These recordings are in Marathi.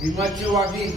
भीमाची वाघीण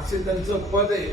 असे त्यांचं पद आहे.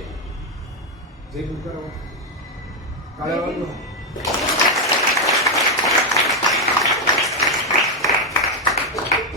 जय गुरुकराव काळ्या वाजवा.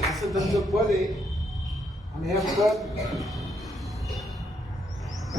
असं त्यांचं पद आहे. आणि हे पद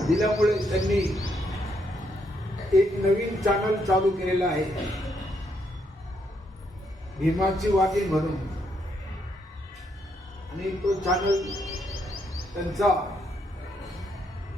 दिल्यामुळे त्यांनी एक नवीन चॅनल चालू केलेलं आहे. भीमाची वाटी म्हणून आणि तो चॅनल त्यांचा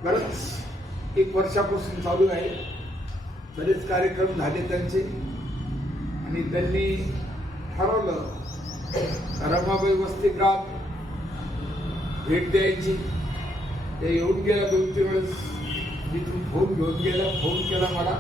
बरंच एक वर्षापासून चालू आहे. बरेच कार्यक्रम झाले त्यांचे. आणि त्यांनी ठरवलं रमाबाई वसतिगृहात भेट द्यायची. ते येऊन गेल्या दोन तीन वेळेस मी तू फोन घेऊन गेला फोन केला मला.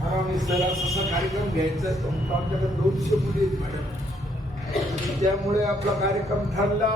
मला मी सर असा कार्यक्रम घ्यायचा आहे. तो आमच्याकडे दोनशे मुली आहेत मॅडम त्यामुळे आपला कार्यक्रम ठरला.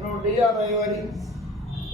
म्हटलं या रविवारी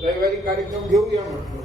रविवारी कार्यक्रम घेऊया म्हटलं.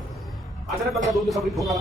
अचानक मला दोन दिवसापूर्वी फोन आला.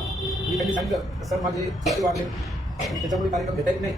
मी त्यांनी सांगितलं सर माझे सुट्टी वाढले आणि त्याच्यामुळे कार्यक्रम घेता येत नाही.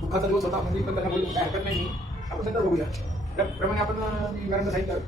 दुःखाचा दिवस होता म्हणजे पण त्यांना बोललो काय हरकत नाही. आपण नंतर बघूया. त्याप्रमाणे आपण मी मॅडमला सांगितलं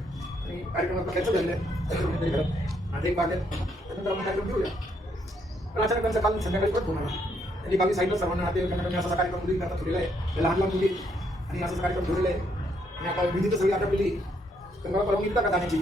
आणि कार्यक्रम आपला कॅन्सल झालेला आहे माझे एक वाढले त्यानंतर आपण कार्यक्रम घेऊया पण अचानक त्यांचा काल संध्याकाळी पण फोन आला त्यांनी गावी सांगितलं सर्वांना नातेवाईकांना मी असा कार्यक्रम मुली करता ठेवलेला आहे लहान लहान मुली आणि असा कार्यक्रम ठेवलेला आहे आणि आता विधी तर सगळी आटपलेली तर मला परवानगी दिला का जाण्याची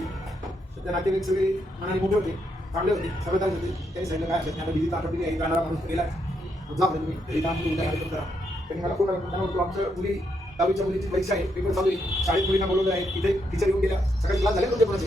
तर त्या नातेवाईक सगळे मनाने मोठे होते चांगले होते समजदार होते त्यांनी सांगितलं काय हरकत नाही आता विधी तर आटपलेली आहे जाणारा माणूस गेला जा म्हणजे मी घरी जा, उद्या कार्यक्रम करा त्यांनी मला फोन आला त्यांना म्हणतो मुली दहावीच्या मुलीची परीक्षा आहे. पेपर चालू आहे. शाळेत मुलींना बोलवलं आहे. इथे टीचर येऊन गेल्या. सगळे क्लास झाले तुमचे कोणाचे?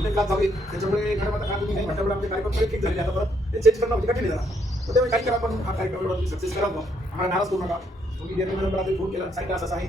इथे क्लास झाले. त्याच्यामुळे मॅडम आता काय तुम्ही नाही म्हटल्यामुळे आमचे कार्यक्रम थोडे ठीक झालेले आता परत ते चेंज करणं म्हणजे कठीण झाला तर त्यामुळे काय करा पण हा कार्यक्रम सक्सेस करा बुवा. आम्हाला नाराज करू नका. तुम्ही देवेंद्र मॅडमला आधी फोन केला. सांगितलं असं आहे.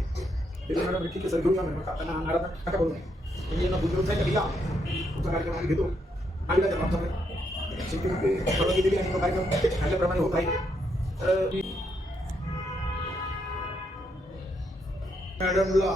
देवेंद्र मॅडम ठीक आहे सर घेऊन या मॅडम त्यांना नाराज नका करू नये तुम्ही यांना बुद्धिवत सांगितलं या तुमचा कार्यक्रम आम्ही घेतो. आम्ही काय आमच्याकडे. परवानगी दिली आणि तो कार्यक्रम ठरल्याप्रमाणे होत आहे. तर मॅडमला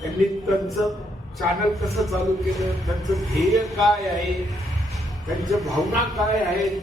त्यांनी त्यांचं चॅनल कसं चालू केलं त्यांचं ध्येय काय आहे त्यांच्या भावना काय आहेत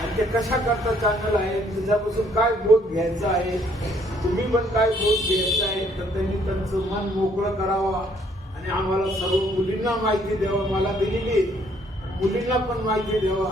आणि ते कशा करता चॅनल आहे त्याच्यापासून काय बोध घ्यायचा आहे तुम्ही पण काय बोध घ्यायचा आहे तर त्यांनी त्यांचं मन मोकळं करावं आणि आम्हाला सर्व मुलींना माहिती द्यावं मला दिलेली मुलींना पण माहिती द्यावा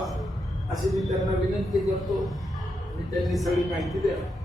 अशी मी त्यांना विनंती करतो आणि त्यांनी सगळी माहिती द्यावी.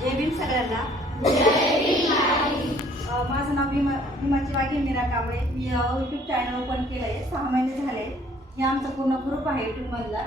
जय भीम सगळ्यांना माझं नाव भीमा भीमाची वाघे मीरा कांबळे. मी यूट्यूब चॅनल ओपन केलं आहे सहा महिने झाले. हे आमचा पूर्ण ग्रुप आहे यूट्यूबमधला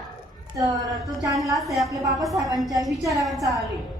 तर तो चॅनल असं आहे आपल्या बाबासाहेबांच्या विचारावर चालू आहे.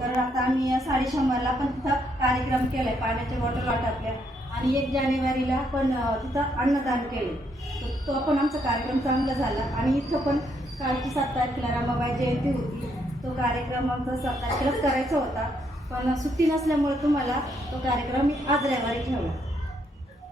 तर आता आम्ही साडे शंभरला पण तिथं कार्यक्रम केला आहे पाण्याच्या बॉटल वाटपल्या आणि एक जानेवारीला पण तिथं अन्नदान केले तर तो पण आमचा कार्यक्रम चांगला झाला. आणि इथं पण कालची सात तारखेला रमाबाई जयंती होती. तो कार्यक्रम आमचा सात करायचा होता. पण सुट्टी नसल्यामुळे तुम्हाला तो कार्यक्रम मी आज रविवारी ठेवला.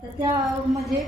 तर त्या म्हणजे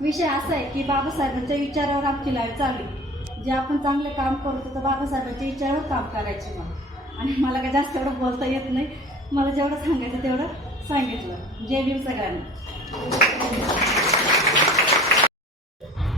विषय असा आहे की बाबासाहेबांच्या विचारावर आमची लाईफ चालू जे आपण चांगले काम करतो तर बाबासाहेबांच्या विचारावर काम करायचे मग. आणि मला काय जास्त एवढं बोलता येत नाही. मला जेवढं सांगायचं तेवढं सांगितलं. जय भीम सगळ्यांना.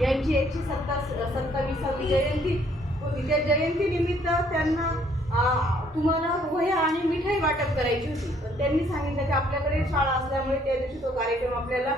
यांची एकशे सत्ता सत्तावीसावी जयंती. म्हणजे त्या जयंती निमित्त त्यांना तुम्हाला वह्या आणि मिठाई वाटप करायची होती. पण त्यांनी सांगितलं की आपल्याकडे शाळा असल्यामुळे त्या दिवशी तो कार्यक्रम आपल्याला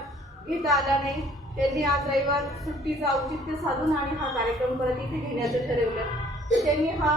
घेता आला नाही. त्यांनी आज रविवार सुट्टीचं औचित्य साधून आणि हा कार्यक्रम परत इथे घेण्याचं ठरवलं. तर त्यांनी हा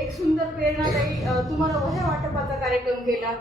एक सुंदर प्रेरणादायी तुम्हाला वह्या वाटपाचा कार्यक्रम केला.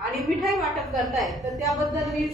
आणि मिठाई वाटप करताय. तर त्याबद्दल मी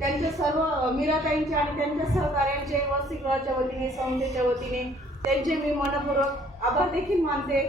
त्यांच्या सर्व मीराताईंचे आणि त्यांच्या सहकार्यांचे सिंगळाच्या वतीने संस्थेच्या वतीने त्यांचे मी मनपूर्वक आभार देखील मानते.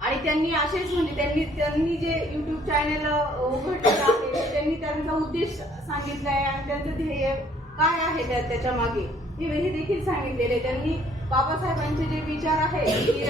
आणि त्यांनी असेच म्हणजे त्यांनी त्यांनी जे यूट्यूब चॅनल उघडलेलं आहे त्यांनी त्यांचा उद्देश सांगितला आहे आणि त्यांचं ध्येय काय आहे त्या त्याच्यामागे हे देखील सांगितलेले त्यांनी बाबासाहेबांचे जे विचार आहे की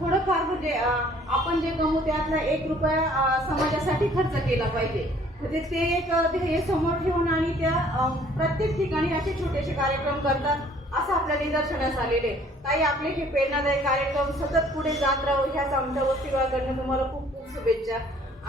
थोडंफार म्हणजे आपण जे कमवू त्यातला एक रुपया समाजासाठी खर्च केला पाहिजे. म्हणजे ते एक ध्येय समोर ठेवून आणि त्या प्रत्येक ठिकाणी असे छोटेसे कार्यक्रम करतात. असं आपल्या निदर्शनास आलेले ताई आपले हे प्रेरणादायी कार्यक्रम सतत पुढे जात राहू ह्याच आमच्या वस्तीगृहाकडनं तुम्हाला खूप खूप शुभेच्छा.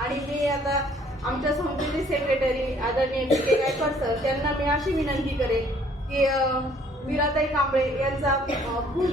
आणि मी आता आमच्या संस्थेचे सेक्रेटरी आदरणीय बी के गायकवाड सर त्यांना मी अशी विनंती करेन की अं, मीराताई कांबळे यांचा अं, फूल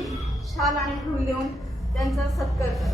शाल आणि फूल देऊन त्यांचा सत्कार करा.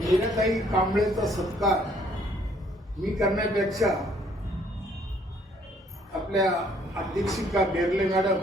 मीराताई कांबळेचा सत्कार मी करण्यापेक्षा आपल्या अध्यक्षिका बेर्ले मॅडम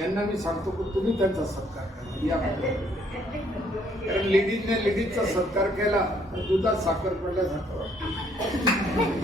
यांना मी सांगतो की तुम्ही त्यांचा सत्कार करा. या कारण लेडीजने लेडीजचा सत्कार केला तर दुधात साखर पडल्यासारखं वाटतं.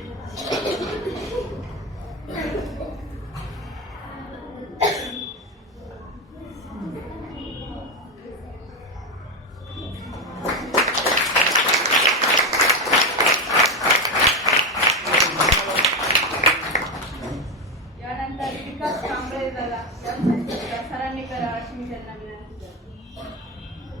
यानंतर विकास कांबळे दादा यांचा सत्कार सरांनी करा अशी मी त्यांना विनंती करते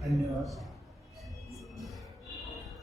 धन्यवाद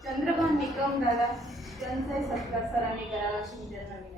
चंद्रभान निकम दादा त्यांचाही सत्कार सरांनी करावा अशी मी त्यांना विनंती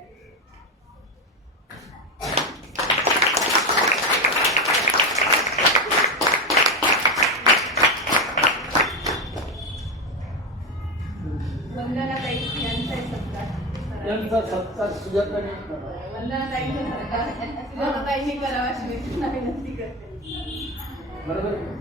वंदनाताई यांचाही सत्कार सरांनी त्यांचा सत्कार सुजाताने करा. वंदनाताईंचा सत्कार सुजाताताईंनी करावा अशी मी त्यांना विनंती करते बरोबर आहे का?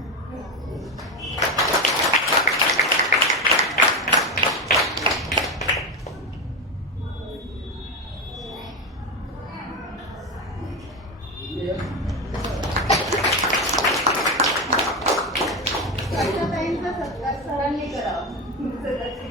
सुजाताताईंचा सत्कार सरांनी करावा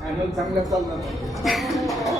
चॅनल चांगलं चालणार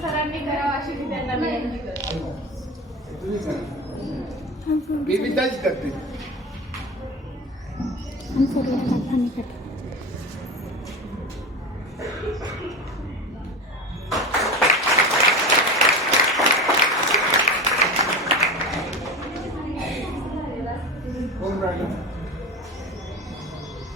सरांनी करावा अशी मी त्यांना विनंती करते तुम्ही करा. बेबीताईच करते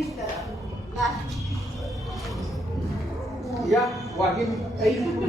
आता सरांनीच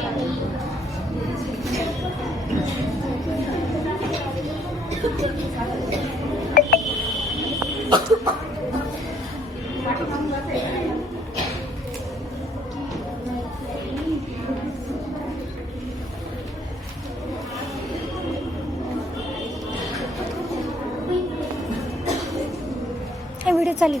चाली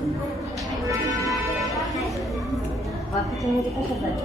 Thank you. Aqui tem muito conservador.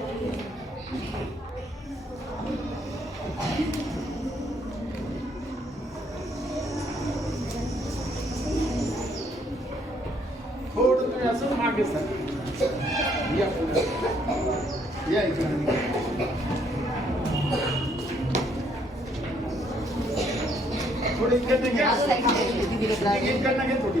थोडी इतकत नाही इतकत नाही थोडी.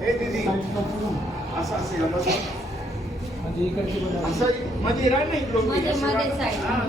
हे दीदी. असं असेल असं मध्ये राह नाही लोक हा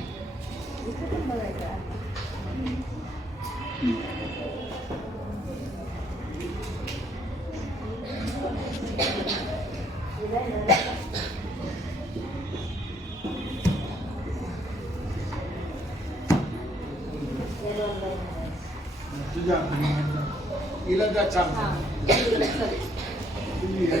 तुम्ही हे.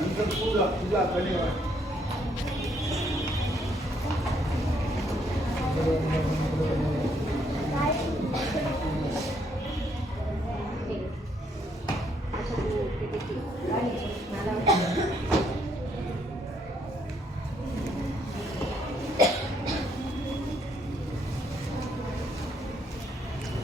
नंतर तुझा तुझ्या हाताने वाढ.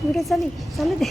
व्हिडिओ चालू चालू दे.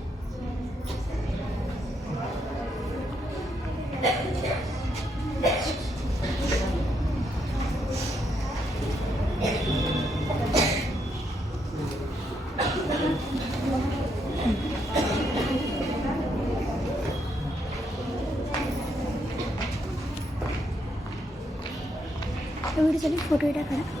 व्हिडिओ चालू आहे.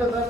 जे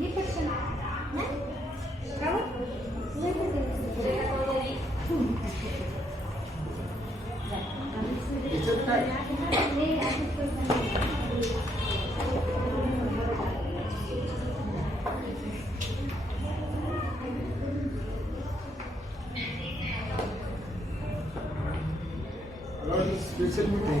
स्पेशल मिठाई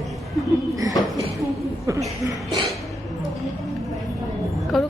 करू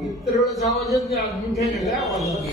इतर वेळेस आवाज येत नाही आज मोठ्या नाही आवाज येतो.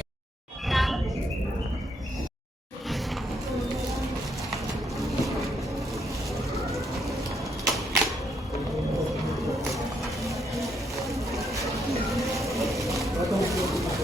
आपण पाच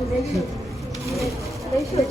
बरोबर कार्यक्रम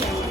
चालू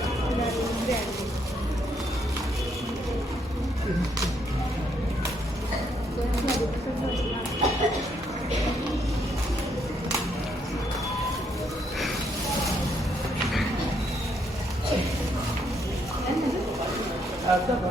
चालतं ना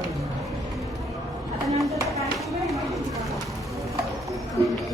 हा.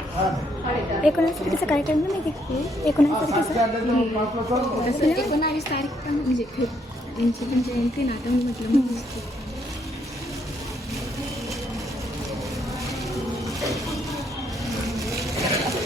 एकोणावीस तारखेचा कार्यक्रम ना माहिती? एकोणावीस तारखेचा. एकोणावीस तारीख पण म्हणजे त्यांची पण जयंती ना तर मी म्हटलं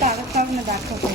कागद काढून दाखवते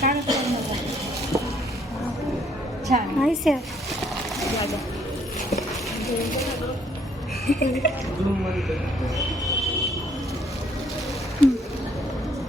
कागद काढून दाखवते छान. नाही सर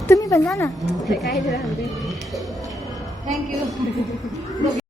तुम्ही पण जा ना. काय थँक्यू